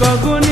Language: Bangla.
গগন